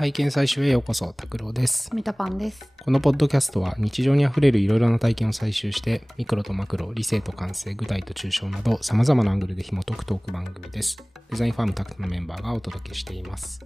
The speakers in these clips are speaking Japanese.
体験採集へようこそ、拓郎です。ミタパンです。このポッドキャストは日常にあふれるいろいろな体験を採集して、ミクロとマクロ、理性と感性、具体と抽象など、様々なアングルで紐解くトーク番組です。デザインファームタクトのメンバーがお届けしています。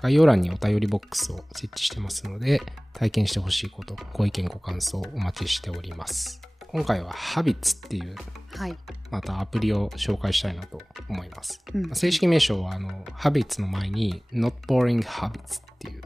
概要欄にお便りボックスを設置してますので、体験してほしいこと、ご意見ご感想お待ちしております。今回は Habits っていうはい。またアプリを紹介したいなと思います。うんまあ正式名称はあの Habits の前に Not Boring Habits っていう。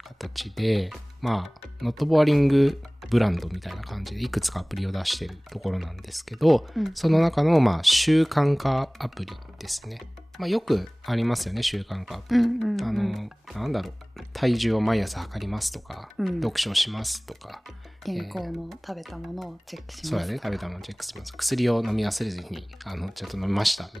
形で、まあ、Not Boring ブランドみたいな感じでいくつかアプリを出してるところなんですけど、うんその中のまあ習慣化アプリですね。まあ、よくありますよね、習慣化アプリ。うんうんうん。あの、なんだろう、体重を毎朝測りますとか、うん読書をしますとか、健康の食べたものをチェックします。そうだね、食べたものチェックします。薬を飲み忘れずに、あの、ちょっと飲みましたみ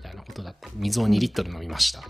たいなことだって、水を2リットル飲みました。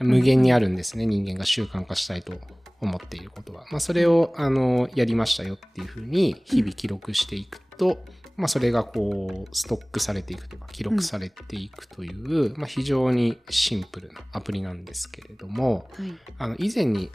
無限にあるんですね、人間が習慣化したいと思っていることは。まあ、それを、あの、やりましたよっていうふうに、日々記録していくと、まあ、それがこう、ストックされていくというか、記録されていくという、まあ、非常にシンプルなアプリなんですけれども、はい。あの、以前に、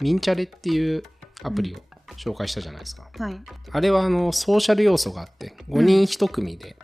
ミンチャレっていうアプリを紹介したじゃないですか。はい。あれはあのソーシャル要素があって5人1組で。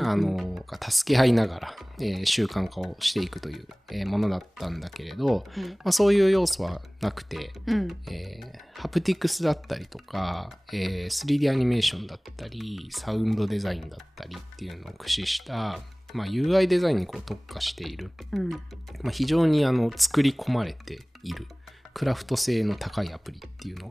あのが助け合いながら、えー習慣化をしていくという、えーものだったんだけれど、うんまあ、そういう要素はなくて、うん。えーハプティクスだったりとか、えー 3D アニメーションだったりサウンドデザインだったりっていうのを駆使した、まあ、UI デザインにこう特化している、うん。まあ、非常にあの作り込まれているクラフト性の高いアプリっていうの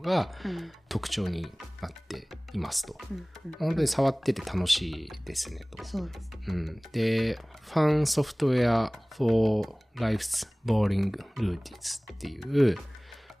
がうん。特徴になっていますと。うんうん。本当に触ってて楽しいですねと。そうん、で、ファンソフトウェア for Life's Boring Routines っていう、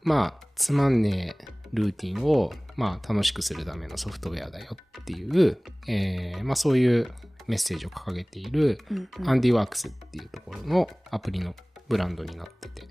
まあ、つまんねえルーティンを、まあ、楽しくするためのソフトウェアだよっていう、えーまあ、そういうメッセージを掲げている、うんうん。アンディワークスっていうところのアプリのブランドになってて、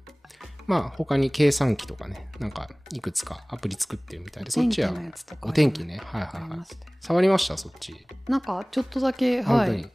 まあ他に計算機とかね、なんかいくつかアプリ作ってるみたいで、そっちはお天気ね、はいはいはい。触りました、そっち。なんかちょっとだけ。はい。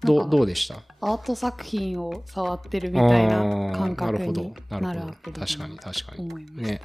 どうどうでした？アート作品を触ってるみたいな感覚あーなるほどになるほど。確かに確かに。ね。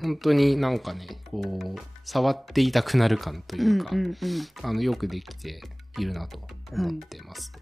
本当になんかねこう触っていたくなる感というか、うんうんうん。あのよくできているなと思ってますと、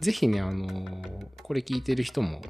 ぜひねあのーこれ聞いてる人も、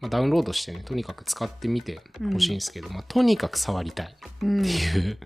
まあ、ダウンロードしてねとにかく使ってみてほしいんですけど、まあ、とにかく触りたいうん。っていう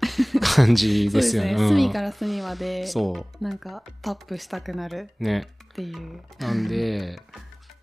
感じ そうでよね。ですすね。うん隅から隅まで、そなんかタップしたくなるうねっていう。なんで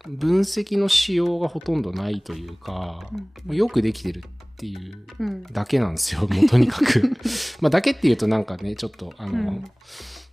分析の仕様がほとんどないというか、うんよくできてるっていううん。だけなんですよ、もうとにかく。まあ、だけっていうとなんかね、ちょっと、あの、うん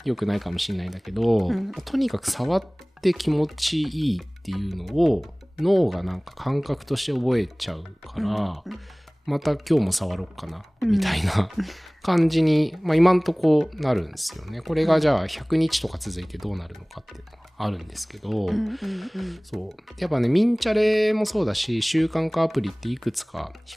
良くないかもしれないんだけど、うんとにかく触って気持ちいいっていうのを、脳がなんか感覚として覚えちゃうから、うんまた今日も触ろうかな、うんみたいな 感じに、まあ今んとこなるんですよね。これがじゃあ100日とか続いてどうなるのかっていうのがあるんですけど、うんうんうんそう。やっぱね、ミンチャレもそうだし、習慣化アプリっていくつか比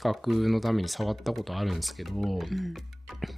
較のために触ったことあるんですけど、うん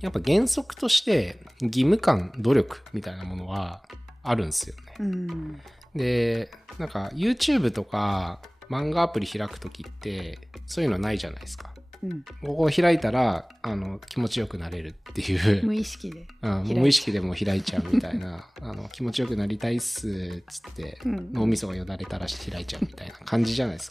やっぱ原則として義務感、努力みたいなものはあるんですよね。うんで、なんか YouTube とか漫画アプリ開くときって、そういうのないじゃないですか。うんここを開いたら、あの、気持ちよくなれるっていう。無意識で。無意識でも開いちゃうみたいなあの気持ちよくなりたいっすっつって、うん脳みそがよだれ垂らして開いちゃうみたいな感じじゃないです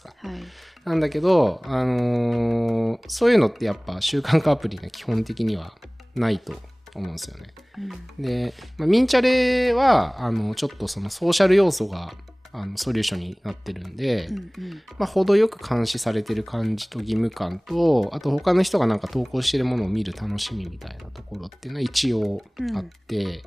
か。はい。なんだけど、あのーそういうのってやっぱ習慣化アプリが基本的にはないと思うんですよね。で、まあ、ミンチャレはあのちょっとそのソーシャル要素があのソリューションになってるんで、うんうん。まあ、程よく監視されてる感じと義務感とあと他の人がなんか投稿してるものを見る楽しみみたいなところっていうのは一応あって、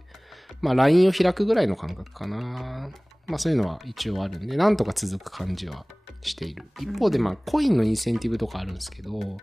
まあ LINE を開くぐらいの感覚かな。まあそういうのは一応あるんでなんとか続く感じはしている。一方でまあコインのインセンティブとかあるんですけど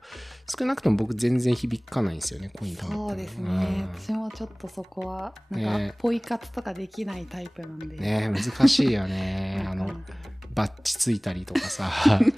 少なくとも僕全然響かないんですよねコイン貯まっても。そうですね、うん。私もちょっとそこはなんね。かポイ活とかできないタイプなんで、ね難しいよね。あのバッチついたりとかさ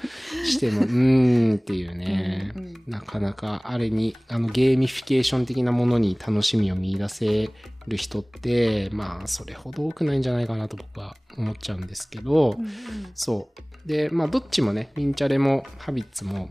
してもうーんっていうね、うんうん。なかなかあれにあのゲーミフィケーション的なものに楽しみを見出せる人ってまあそれほど多くないんじゃないかなと僕は思っちゃうんですけど、うんうん。そう。でまあどっちもねミンチャレもハビッツも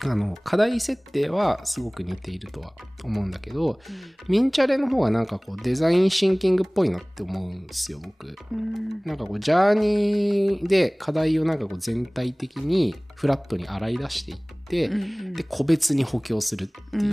あの課題設定はすごく似ているとは思うんだけどミンチャレの方がなんかこうデザインシンキングっぽいなって思うんですよ僕。うん。なんかこうジャーニーで課題をなんかこう全体的にフラットに洗い出していって、うんで個別に補強するっていう、う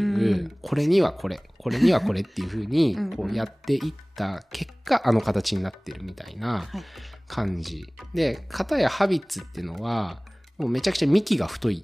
ん。これにはこれこれにはこれっていう風にうんうん。こうやっていった結果あの形になってるみたいなはい。感じ。で片やハビッツっていうのはもうめちゃくちゃ幹が太い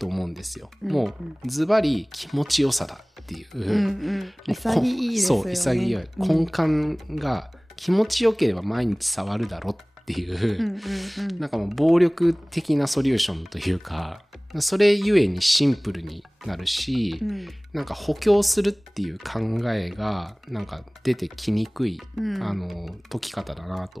と思うんですよ、うんもうズバリ気持ちよさだっていう、うんうん。潔いですよね。そう潔い、うん根幹が気持ちよければ毎日触るだろっていう、うんうんうん。なんかもう暴力的なソリューションというかそれゆえにシンプルになるし、うん。なんか補強するっていう考えがなんか出てきにくい、うん。あの解き方だなと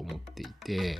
思っていて。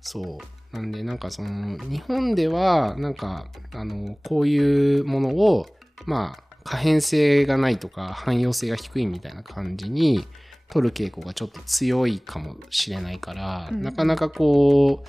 そうなんでなんかその日本ではなんかあのこういうものをまあ可変性がないとか汎用性が低いみたいな感じに取る傾向がちょっと強いかもしれないから、うんなかなかこう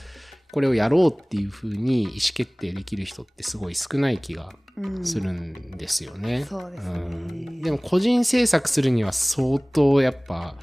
これをやろうっていうふうに意思決定できる人ってすごい少ない気がうん。するんですよね。でも個人制作するには相当やっぱ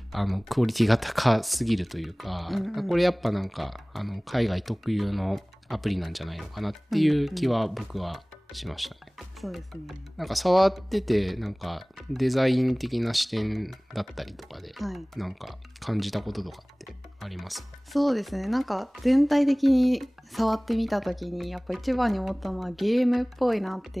あのクオリティが高すぎるというか、うんうん。これやっぱなんかあの海外特有のアプリなんじゃないのかなっていう気は僕はしましたね。そうですね。なんか触っててなんかデザイン的な視点だったりとかではい。なんか感じたこととかってあります。かそうですね。なんか全体的に触ってみた時にやっぱ一番に思ったのはゲームっぽいなって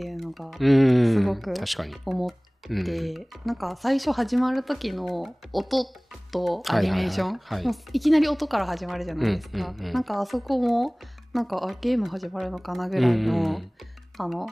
いうのがすごく。思っうん。て、なんか最初始まる時の音とアニメーション、はいはいきなり音から始まるじゃないですか、うんうんうんなんかあそこもなんかあゲーム始まるのかなぐらいの、あの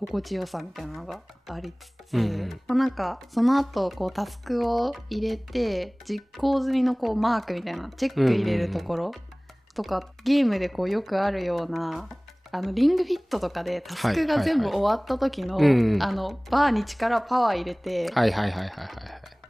心地よさみたいなのがありつつ、うんうんまあ、なんかその後こうタスクを入れて実行済みのこうマークみたいなチェック入れるところとか、ゲームでこうよくあるようなあのリングフィットとかでタスクが全部終わった時の,、はいはいはいうんうんあのバーに力パワー入れて、はいはいはいはいはいはい。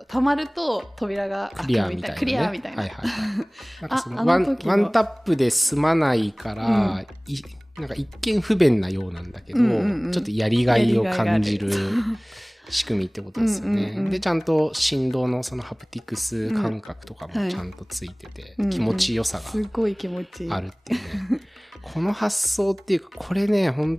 溜まると扉がクリアみたいな、ね。クリアみたいな、はいはいはい。なんかそのあワンあの時のワンタップで済まないから、いなんか一見不便なようなんだけど、うんうんうん。ちょっとやりがいを感じる 仕組みってことですよね。うんうんうんで、ちゃんと振動のそのハプティクス感覚とかもうんはい。ちゃんとついてて、うんうん。気持ちよさがすごい気持ちいい。あるっていうね。この発想っていうか、これね、本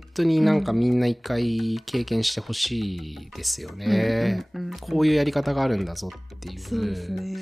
当になんかみんな一回経験してほしいですよね。うんうんうんこういうやり方があるんだぞっていう。そうね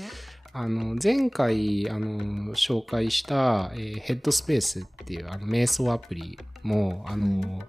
あの前回あの紹介した、えーヘッドスペースっていうあの瞑想アプリもあの、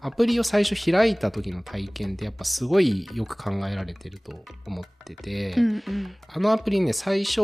アプリを最初開いた時の体験ってやっぱすごいよく考えられてると思ってて、うんうん。あのアプリね最初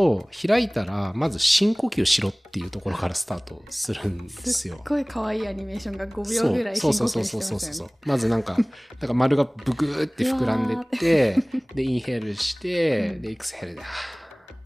開いたらまず深呼吸しろっていうところからスタートするんですすっよ。ごい可愛いアニメーションが5秒ぐらいそう深呼そうそう吸してそうそうそうましたよね。まずなんかだから丸がブクーって膨らんでってでインヘルして、うん。でエクスヘルで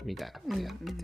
みたいなことやって、うんうん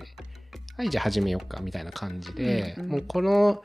はいじゃあ始めようかみたいな感じで、うんうん。もうこの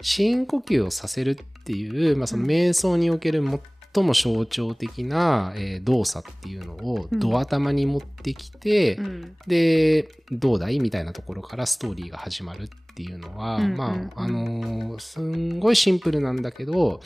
深呼吸をさせるっていう、まあ、そのうん。瞑想における最も象徴的な、えー動作っていうのをうん。ド頭に持ってきて、うん。でどうだい？みたいなところからストーリーが始まるっていうのは、うんうんうん。まああのーすんごいシンプルなんだけど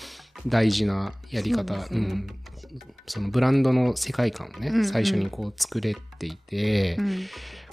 大事なやり方。そうん、そのブランドの世界観をね、うんうん。最初にこう作れていて、うん。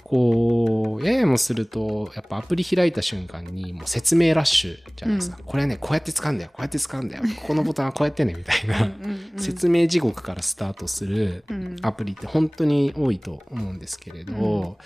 こうややもするとやっぱアプリ開いた瞬間にもう説明ラッシュじゃないですか、これはねこうやって使うんだよこうやって使うんだよここのボタンはこうやってねみたいな、うんうん説明地獄からスタートするうん。アプリって本当に多いと思うんですけれど、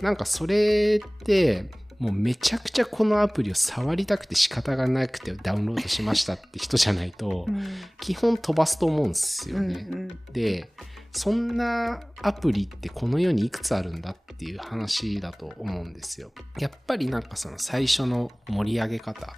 なんかそれってもうめちゃくちゃこのアプリを触りたくて仕方がなくてダウンロードしましたって人じゃないと、うん基本飛ばすと思うんですようんね。うんでそんなアプリってこの世にいくつあるんだっていう話だと思うんですよ。やっぱりなんかその最初の盛り上げ方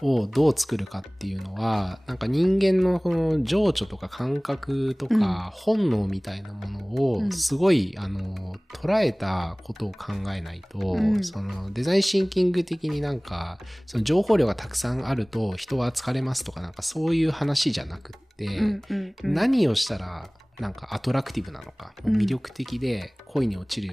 をどう作るかっていうのはなんか人間のこの情緒とか感覚とうん。か本能みたいなものうん。をすごい、あの捉えたことを考えないと、うん。そのデザインシンキング的になんかその情報量がたくさんあると人は疲れますとかなんかそういう話じゃなくって、何をしたらなんかアトラクティブなのか、魅力的で恋に落ちる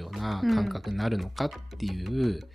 ような感覚になるのかっていう、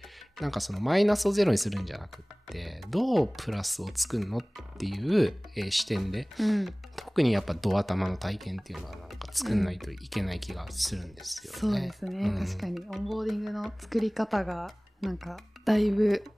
なんかそのマイナスをゼロにするんじゃなくってどうプラスを作るのっていう、えー視点でうん。特にやっぱドア玉の体験っていうのはなんか作んないといけない気がするんですよね。そうですね、うん。確かに。オンボーディングの作り方がなんかだいぶか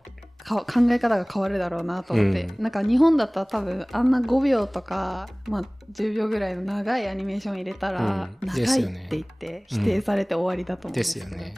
考え方が変わるだろうなと思って、うん。なんか日本だったら多分あんな5秒とか、まあ、10秒ぐらいの長いアニメーション入れたら、うん。長いって言って否定されて終わりだと思うんでですよね。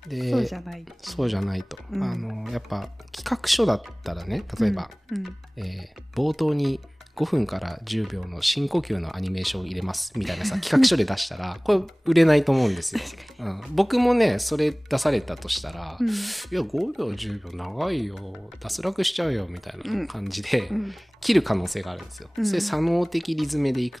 でそうじゃないそうじゃないと、うん。あのやっぱ企画書だったらね例えば、うん。えー冒頭に5分から10秒の深呼吸のアニメーションを入れますみたいなさ企画書で出したらこれ売れないと思うんですよ、うん、僕もねそれ出されたとしたら、うん。いや5秒10秒長いよ脱落しちゃうよみたいな感じで、うん。切る可能性があるんですよ、うん。それ左脳的リズムでいく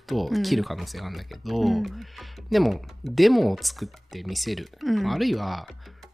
とうん。切る可能性があるんだけど、うん。でもデモを作って見せる、うん。あるいは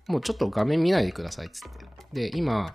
もうちょっと画面見ないでくださいっつって。で今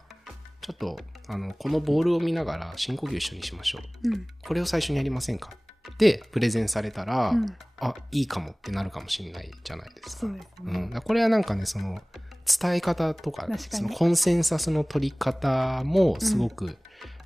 ちょっとあのこのボールを見ながら深呼吸一緒にしましょう。うん。これを最初にやりませんか？でプレゼンされたら、うん。あいいかもってなるかもしれないじゃないですか。そうですうん、ねだからこれはなんかねその伝え方とかそのコンセンサスの取り方もすごく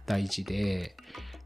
大事で、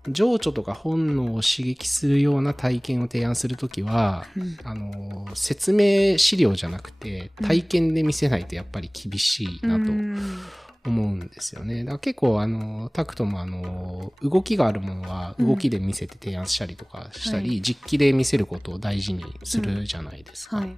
情緒とか本能を刺激するような体験を提案するときは、うん。あの説明資料じゃなくて体験で見せないとやっぱり厳しいなと。うん思うんですよね。だから結構あのタクトもあの動きがあるものは動きで見せて提案したりとかしたり、はい実機で見せることを大事にするじゃないですか。はい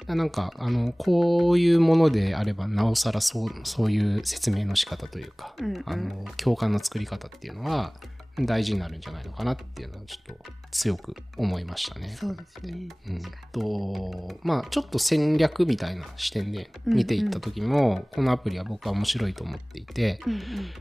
だからなんかあのこういうものであればなおさらそうそういう説明の仕方というか、うんうんあの共感の作り方っていうのは大事になるんじゃないのかなっていうのはちょっと強く思いましたね。そうですね。うん。とまあちょっと戦略みたいな視点で見ていった時も、このアプリは僕は面白いと思っていて、にうん。ま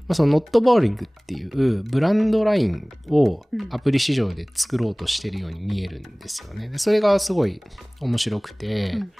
あ、その Not Boring っていうブランドラインをうん。アプリ市場で作ろうとしてるように見えるんですよね。でそれがすごい面白くて、うんうん。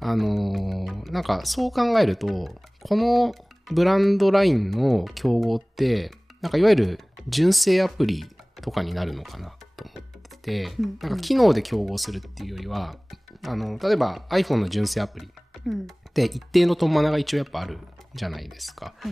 あのーなんかそう考えるとこのブランドラインの競合ってなんかいわゆる純正アプリとかになるのかなと思ってて、うん。うんなんか機能で競合するっていうよりはあの例えば iPhone の純正アプリうん。って一定のトンマナが一応やっぱあるじゃないですか。は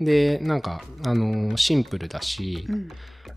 い。でなんかあのーシンプルだし、うん。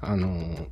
あのー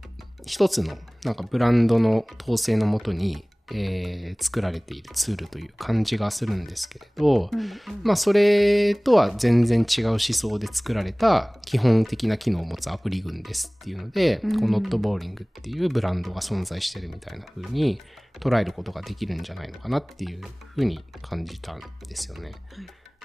一つのなんかブランドの統制のもとに、えー作られているツールという感じがするんですけれど、うんうん。まあそれとは全然違う思想で作られた基本的な機能を持つアプリ群ですっていうので、うん。この Not Boring っていうブランドが存在してるみたいな風に捉えることができるんじゃないのかなっていう風に感じたんですよね。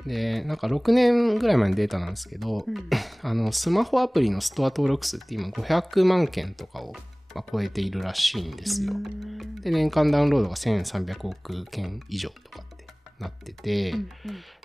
で、なんか6年ぐらい前のデータなんですけど、うん。あ のスマホアプリのストア登録数って今500万件とかを、まあ、超えているらしいんですよ。うんで年間ダウンロードが1300億件以上とかってなってて、うん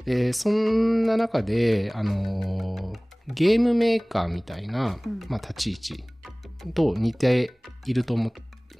でそんな中で、あのーゲームメーカーみたいな、うんまあ、立ち位置と似ていると思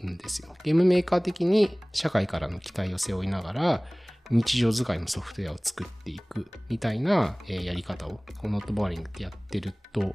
うんですよ。ゲームメーカー的に社会からの期待を背負いながら日常使いのソフトウェアを作っていくみたいな、えーやり方をこのノットボーリングってやってると、えー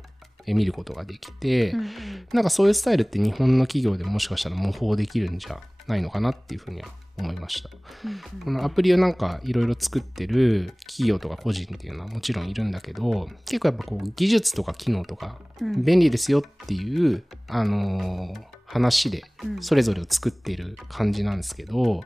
見ることができて、うんうん。なんかそういうスタイルって日本の企業でもしかしたら模倣できるんじゃないのかなっていうふうには思いました。うん。このアプリをなんかいろいろ作ってる企業とか個人っていうのはもちろんいるんだけど、結構やっぱこう技術とか機能とかうん。便利ですよっていう、あのー話でうん。それぞれを作っている感じなんですけど、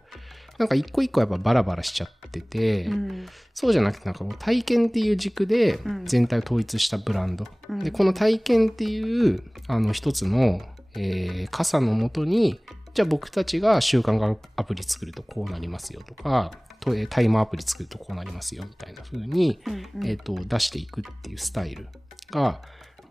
なんか一個一個やっぱバラバラしちゃってて、うん。そうじゃなくてなんかもう体験っていう軸でうん。全体を統一したブランド。うん。で、この体験っていうあの一つの、えー傘のもとに、じゃあ僕たちが習慣化アプリ作るとこうなりますよとか、とえータイムアプリ作るとこうなりますよみたいな風に、うんうん。えっ、と、出していくっていうスタイルが、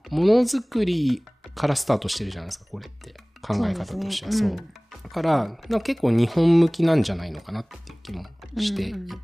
ものづくりからスタートしてるじゃないですか、これって。考え方としては。そうう,、そですね。だから、なんか結構日本向きなんじゃないのかなっていう気もしていて。うんうん。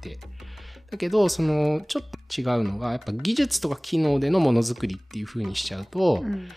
だけど、その、ちょっと違うのが、やっぱ技術とか機能でのものづくりっていう風にしちゃうと、うん。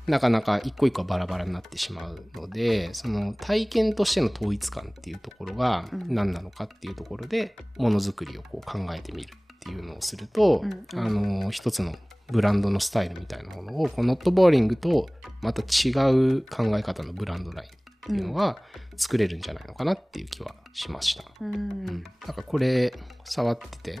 なかなか一個一個バラバラになってしまうので、その体験としての統一感っていうところがうん。何なのかっていうところで、ものづくりをこう考えてみるっていうのをすると、うんうん。あの、一つのブランドのスタイルみたいなものを、このノットボーリングとまた違う考え方のブランドラインっていうのは作れるんじゃないのかなっていう気はしました。うんうん、なんかこれ触ってて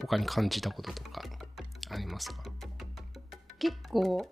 他に感じたこととかありますか？結構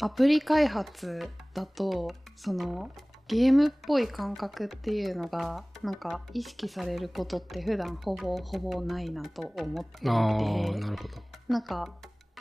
アプリ開発だとそのゲームっぽい感覚っていうのがなんか意識されることって普段ほぼほぼないなと思っていてなるほど。なんか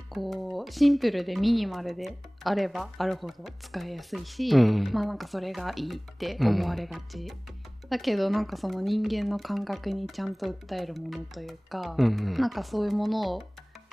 こうシンプルでミニマルであればあるほど使いやすいし、うん。まあなんかそれがいいって思われがち、だけどなんかその人間の感覚にちゃんと訴えるものというか、うんうん。なんかそういうものを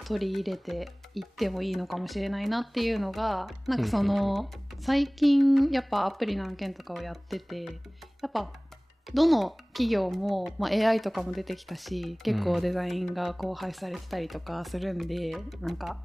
取り入れていってもいいのかもしれないなっていうのがなんかその最近やっぱアプリの案件とかをやっててやっぱどの企業も、まあ、AI とかも出てきたし結構デザインがこう配されてたりとかするんで、なんか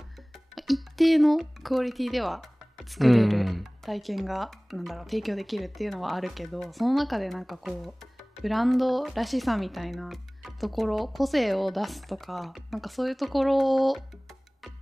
一定のクオリティでは作れるうん体験がなんだろう提供できるっていうのはあるけどその中でなんかこうブランドらしさみたいなところ個性を出すとかなんかそういうところ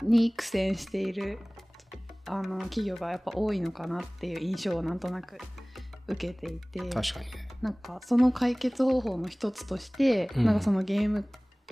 に苦戦しているあの企業がやっぱ多いのかなっていう印象をなんとなく受けていて確かにね。なんかその解決方法の一つとして、うんなんかそのゲーム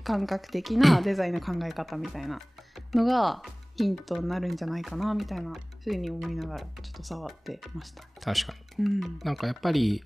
感覚的なデザインの考え方みたいなのがヒントになるんじゃないかなみたいなふうに思いながらちょっと触ってました。確かに。うん。なんかやっぱり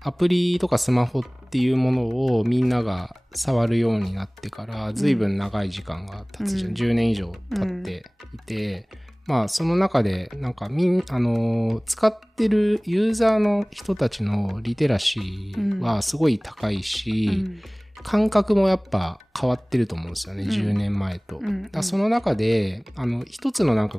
アプリとかスマホっていうものをみんなが触るようになってから随分長い時間が経つじゃん、うん。10年以上経っていて、まあその中でなんかみんあのー使ってるユーザーの人たちのリテラシーはすごい高いし、感覚もやっぱ変わってると思うんですよね、うん。10年前と。うんうん。だその中で、あの、一つのなんか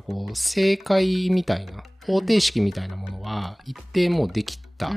こう、正解みたいな、方程式みたいなものは一定もうできた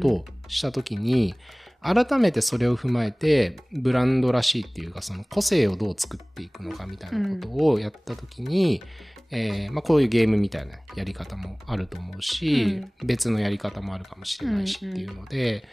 としたときに、改めてそれを踏まえて、ブランドらしいっていうか、その個性をどう作っていくのかみたいなことをやったときに、えーまあ、こういうゲームみたいなやり方もあると思うし、別のやり方もあるかもしれないしっていうので、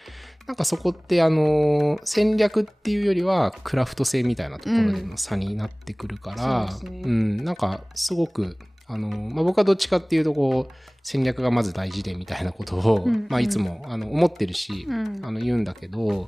なんかそこってあの戦略っていうよりはクラフト性みたいなところでの差になってくるから、そうですね。うん、なんかすごくあの、まあ、僕はどっちかっていうとこう戦略がまず大事でみたいなことを、うんまあ、いつもあの思ってるし、うん。あの言うんだけど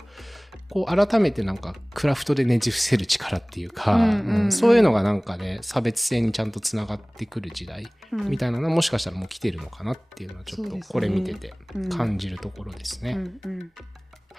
こう改めてなんかクラフトでねじ伏せる力っていうか、うんうんうんうん。そういうのがなんかね差別性にちゃんとつながってくる時代みたいいなのはもしかしたらもう来てるのかなっていうのはちょっとこれ見ててな感じるところですね。うんうん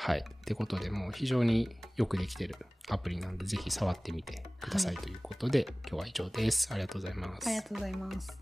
はい。ってことでもう非常によくできてるアプリなんで、ぜひ触ってみてくださいということで、はい、今日は以上です。ありがとうございます。ありがとうございます。